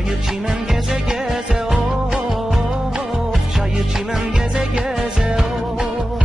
Çayır çimen geze geze of. Çayır çimen geze geze of.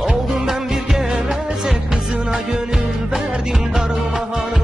Oldum ben bir geveze kızına gönül verdim darılma hanım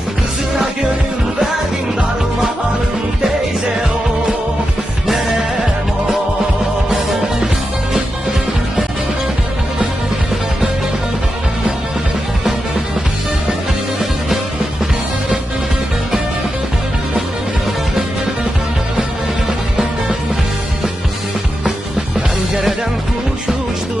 Pencereden kuş uçtu.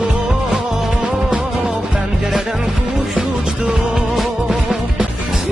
Pencereden kuş uçtu.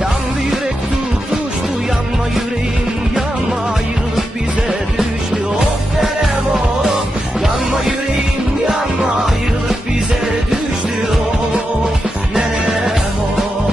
Yandı yürek tutuştu Yanma yüreğim yanma Ayrılık bize düştü. Of derem of Yanma yüreğim yanma Ayrılık bize düştü. Of nerem of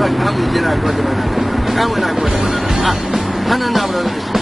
Bak kamu jira ko da wannan. Kamu na ko あ、no, no, no, brother.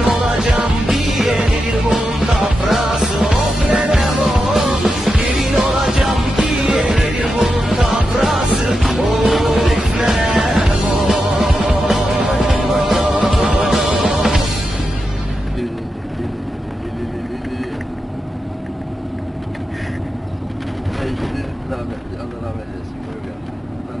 eşini rahmetli, Allah rahmet eylesin Görgen. Ondan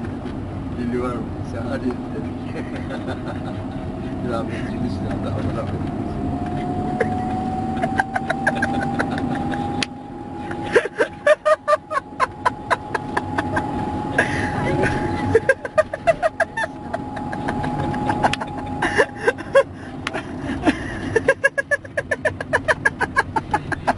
dili var mı? Sen hadi dedik. Rahmetçinin silahında Allah rahmet eylesin.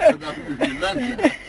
Adam üzülmez.